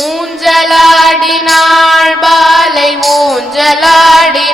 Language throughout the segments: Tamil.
ஊஞ்சலாடினாள் பாலை ஊஞ்சலாடினாள்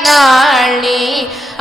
நீ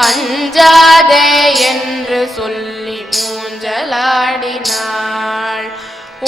அஞ்சாதே என்று சொல்லி ஊஞ்சலாடினாள்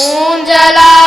ஊஞ்சலாடினாள்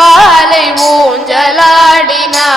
பாலை ஊஞ்சலாடினாள்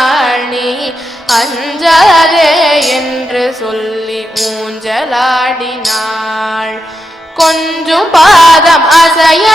நீ அஞ்சாதே என்று சொல்லி ஊஞ்சலாடினாள் கொஞ்சம் பாதம் அசைய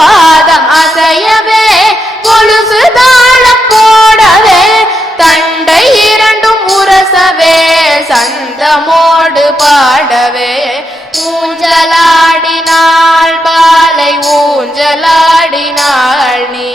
பாதம் அசையவே கொலுசு தாளம் போடவே தண்டை இரண்டும் உரசவே சந்தமோடு பாடவே. ஊஞ்சலாடினாள் பாலை ஊஞ்சலாடினாள் நீ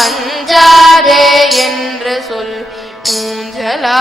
அஞ்சாதே என்று சொல்.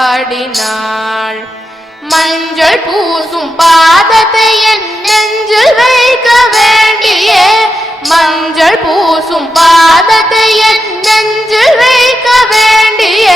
ஊஞ்சலாடினாள் மஞ்சள் பூசும் பாதத்தை என் நெஞ்சில் வைக்க வேண்டிய பூசும் பாதத்தை என் நெஞ்சில் வைக்க வேண்டிய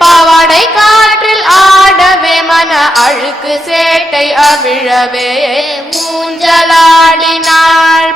பாவாடை காற்றில் ஆடவே மன அழுக்கு சேட்டை அவிழவே. ஊஞ்சலாடினாள்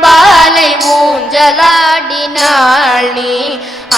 பாலை ஊஞ்சலாடினாள் நீ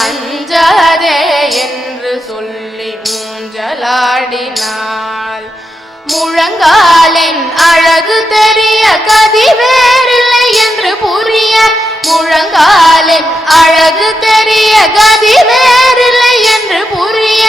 அஞ்சாதே என்று சொல்லி ஊஞ்சலாடினாள் முழங்காலின் அழகு தெரிய கதி வேறில்லை என்று புரிய முழங்காலின் அழகு தெரிய கதி வேறில்லை என்று புரிய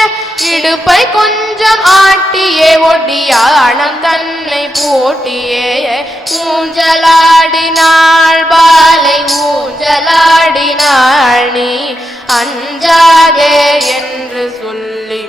இடுப்பை கொஞ்சம் ஆட்டியே ஒடியாளம் தன்னை போட்டியே. ஊஞ்சலாடினாள் பாலை ஊஞ்சலாடினாள் நீ அஞ்சாதே என்று சொல்லி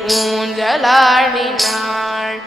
ஊஞ்சலாடினாள்.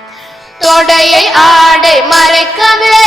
தொடையை ஆடை மறைக்கவே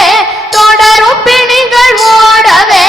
தொடரும் பிணிகள் ஓடவே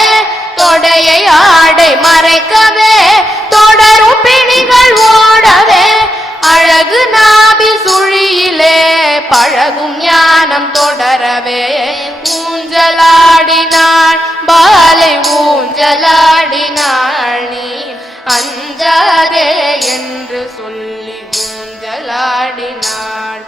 கொடையை ஆடை மறைக்கவே தொடரும் பிணிகள் ஓடவே. அழகு நாபி சுழியிலே பழகும் ஞானம் தொடரவே. ஊஞ்சலாடினாள் பாலை ஊஞ்சலாடினாள் நீ. அஞ்சாதே என்று சொல்லி ஊஞ்சலாடினாள்.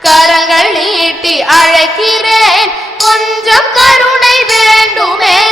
கரங்கள் நீட்டி அழைக்கிறேன் கொஞ்சம் கருணை வேண்டுமே.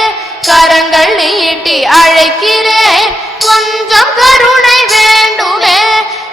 கரங்கள் நீட்டி அழைக்கிறேன். கொஞ்சம் கருணை வேண்டுமே.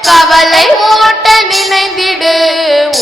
கவலை ஓட்ட நினைந்திடு.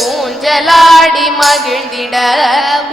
ஊஞ்சலாடி மகிழ்ந்திட.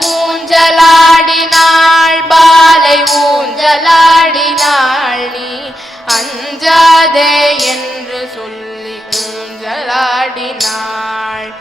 ஊஞ்சலாடி நாள் பாலை ஊஞ்சலாடி நாள் நீ அஞ்சாதே என்று சொல்லி ஊஞ்சலாடி நாள்.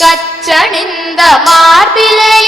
கச்சணிந்த மார்பிலே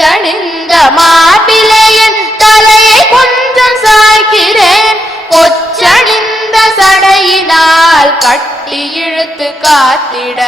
கச்சணிந்த மாப்பிளையன் தலையை கொஞ்சம் சாய்க்கிறேன். கொச்சணிந்த சடையினால் கட்டி இழுத்து காத்திட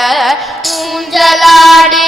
ஊஞ்சலாடினாள்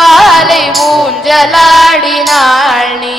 பாலை ஊஞ்சலாடினாள் நீ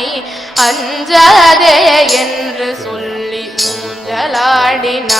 அஞ்சதே என்று சொல்லி ஊஞ்சலாடினாள்.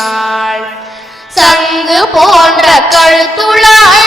சங்கு போன்ற கழுத்துளாய்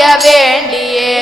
கரைய வேண்டியே.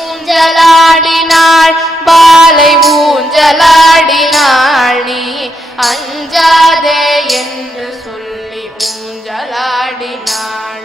ஊஞ்சலாடினாள் பாலை ஊஞ்சலாடினாள். நீ அஞ்சாதே என்று சொல்லி ஊஞ்சலாடினாள்.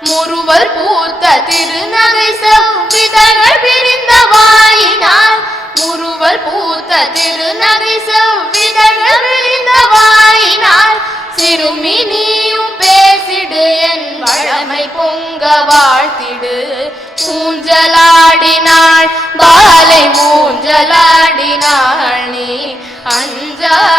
முறுவல் பூத்த திருநகை செவ்விதழ் பிரிந்த வாயினாள் முறுவல் பூத்த திருநகை செவ்விதழ் பிரிந்த வாய்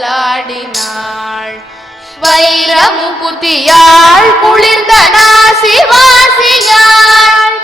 ஊஞ்சலாடினாள் வைரமுகுதியாள் குளிர்ந்த நாசி வாசியாள்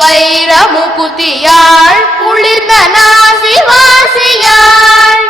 வைரமுகுதியாள் குளிர்ந்த நாசி வாசியாள்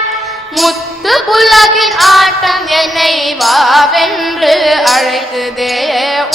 முத்து புலகின் ஆட்டம் என்னை வாவென்று அழைக்குதே.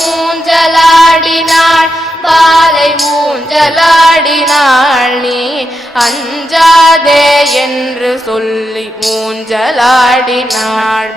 ஊஞ்சலாடினாள் பாலை ஊஞ்சலாடினாள் நீ. அஞ்சாதே என்று சொல்லி ஊஞ்சலாடினாள்.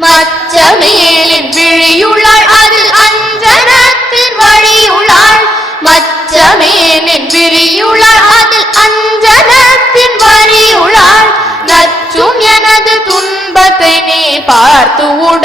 மச்சமேலின் விழியுளாள் அதில் அஞ்சனத்தின் வழியுளாள் மச்ச அச்சமீனின் விரியுளார் அதில் அஞ்சனத்தின் வரியுளார் நச்சும் எனது துன்பத்தை நீ பார்த்து உட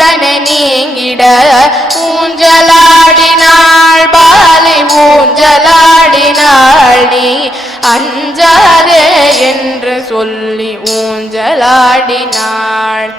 அஞ்சாதே என்று சொல்லி ஊஞ்சலாடினாள்.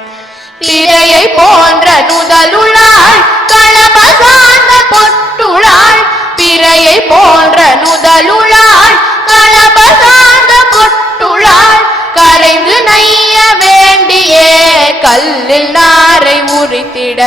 திரையை போன்ற நுதலுளாள் களப சார்ந்த பொட்டுளாள் பிறையை போன்ற நுதலுளாள் களப சார்ந்த பொட்டுளாள் கரைந்து நைய வேண்டியே கல்லில் நாரை உரித்திட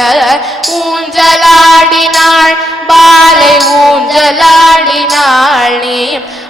ஊஞ்சலாடினாள். பாலை ஊஞ்சலாடினாள்.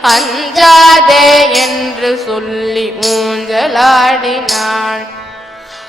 அஞ்சாதே என்று சொல்லி ஊஞ்சலாடினாள்.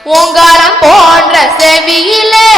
ஓங்காரம் போன்ற செவியிலே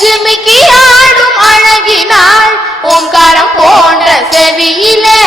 ஜிமிக்கி ஆடும் அழகினாள். ஓங்காரம் போன்ற செவியிலே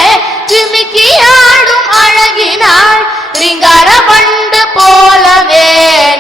ஜிமிக்கி ஆடும் அழகினாள். ரிங்கார பண்டு போலவே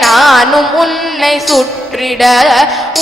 நானும் உன்னை சுற்றிட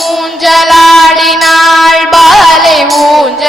ஊஞ்சலாடினாள். பாலை ஊஞ்ச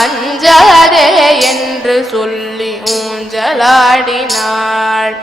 அஞ்சாதே என்று சொல்லி ஊஞ்சலாடினாள்.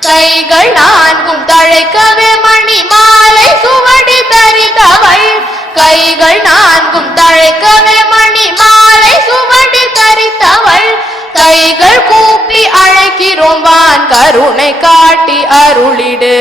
கைகள் நான்கும் தழைக்கவே மணி மாலை சுவடி தரித்தவள் கைகள் நான்கும் தழைக்கவே மணி மாலை சுவடி தரித்தவள் கைகள் கூப்பி அழைக்கிறோம் வான் கருணை காட்டி அருளிடு.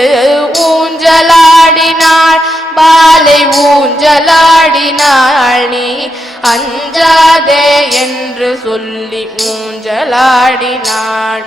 ஊஞ்சலாடினாள். பாலை ஊஞ்சலாடினாள் நீ அஞ்சாதே என்று சொல்லி ஊஞ்சலாடினாள்.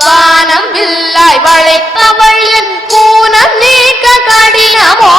வானம் வில்லாய் வளைத்தவள் என் கூனம் நீக்க கடினமோ?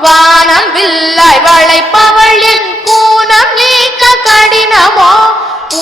வானம் வில்லாய் வளைப்பவள் என் கூனம் நீக்க கடினமோ?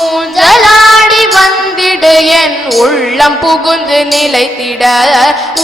ஊஞ்சலாடி வந்திடு என் உள்ளம் புகுந்து நிலைத்திட.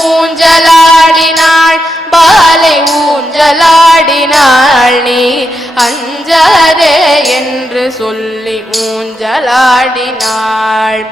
ஊஞ்சலாடினாள் ஊஞ்சலாடினாள்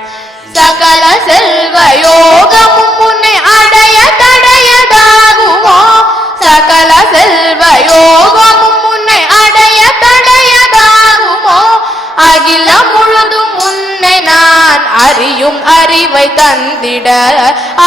சகல செல்வ யோகமும் உன்னை அடைய தடையதாகுமோ? சகல செல்வ யோகமும் உன்னை அடைய தடையதாகுமோ? அகிலம் முழுதும் உன்னை நான் அறியும் அறிவை தந்திட.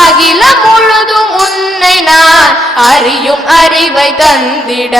அகிலம் முழுதும் உன்னை நான் அறியும் அறிவை தந்திட.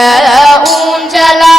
ஊஞ்சலா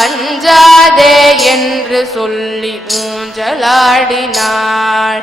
அஞ்சாதே என்று சொல்லி ஊஞ்சலாடினாள்.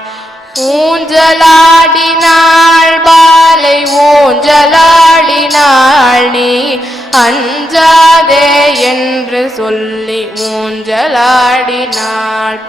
ஊஞ்சலாடினாள் பாலை ஊஞ்சலாடினாள். நீ அஞ்சாதே என்று சொல்லி ஊஞ்சலாடினாள்.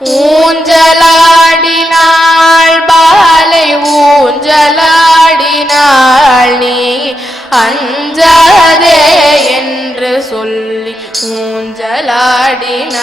ஊஞ்சலாடினாள் பாலை ஊஞ்சலாடினாள். நீ அஞ்சாதே சொல்லி ஊஞ்சலாடினாள்